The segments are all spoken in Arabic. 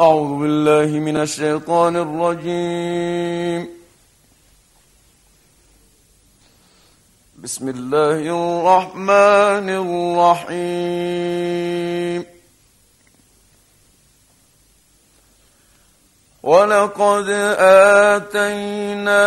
أعوذ بالله من الشيطان الرجيم. بسم الله الرحمن الرحيم. ولقد آتينا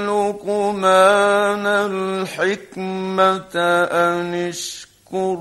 لقمان الحكمة أن اشكر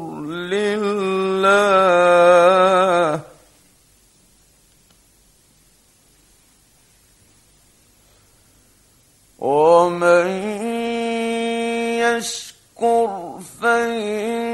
لله يشكر فإنما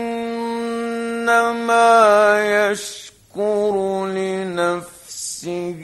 يشكر لنفسه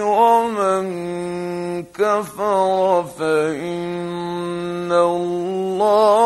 ومن كفر فإن الله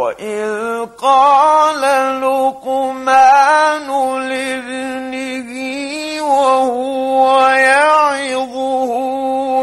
وإذ قال لقمان لابنه وهو يعظه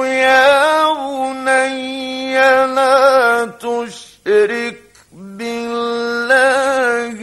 يا بني لا تشرك بالله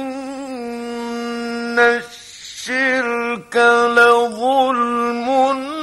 إن الشرك لظلم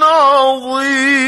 عظيم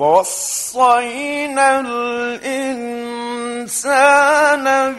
ووصينا الإنسان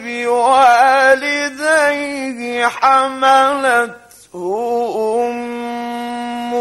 بوالديه حملته أمه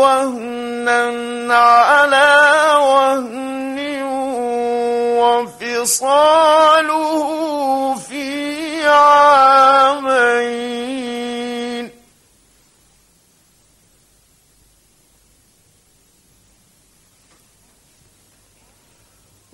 وهنا على وهن وفصاله في عامين.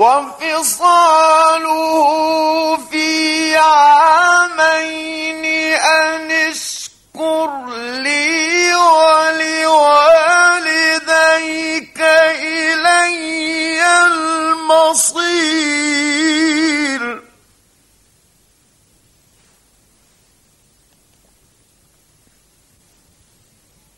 وفصاله في عامين أن اشكر لي ولوالديك إلي المصير.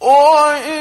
وإن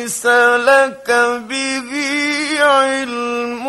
ليس لك به علم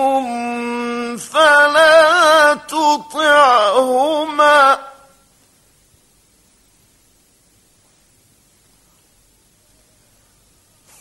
فلا تطعهما.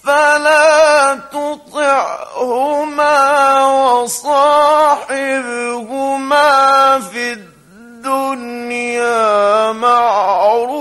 فلا تطعهما وصاحبهما في الدنيا معروفا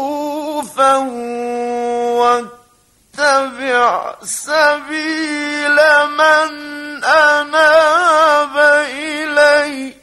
واتبع سبيل من أناب إليّ.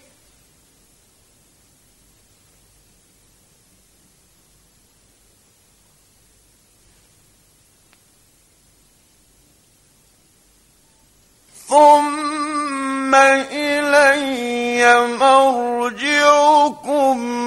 ثم إلي مرجعكم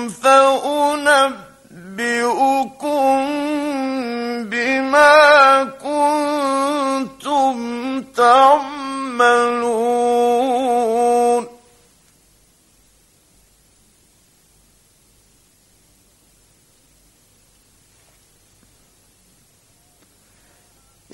فأنبئكم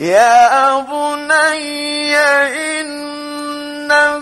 يا بني إنها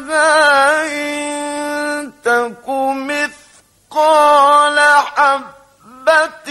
إن تك مثقال حبة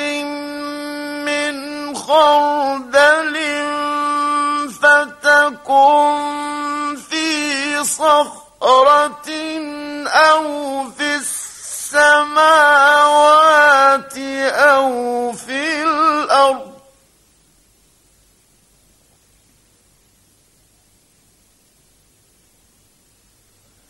من خردل فتكن في صخرة أو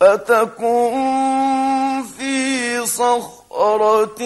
فتكن في صخرة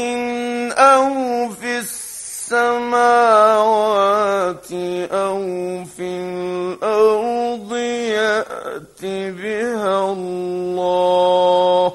أو في السماوات أو في الأرض يأت بها الله.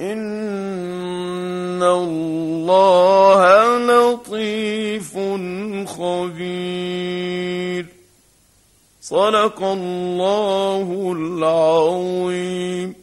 إن الله لطيف خبير. صدق الله العظيم.